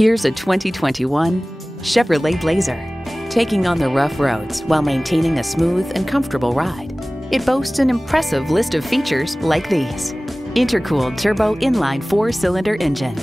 Here's a 2021 Chevrolet Blazer. Taking on the rough roads while maintaining a smooth and comfortable ride. It boasts an impressive list of features like these. Intercooled turbo inline four-cylinder engine,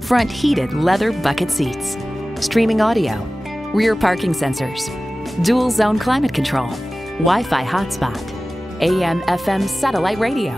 front heated leather bucket seats, streaming audio, rear parking sensors, dual zone climate control, Wi-Fi hotspot, AM FM satellite radio,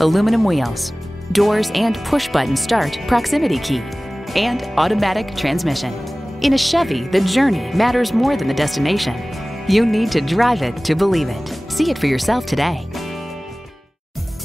aluminum wheels, doors and push button start proximity key, and automatic transmission. In a Chevy, the journey matters more than the destination. You need to drive it to believe it. See it for yourself today.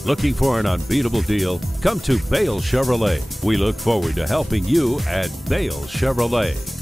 Looking for an unbeatable deal? Come to Bale Chevrolet. We look forward to helping you at Bale Chevrolet.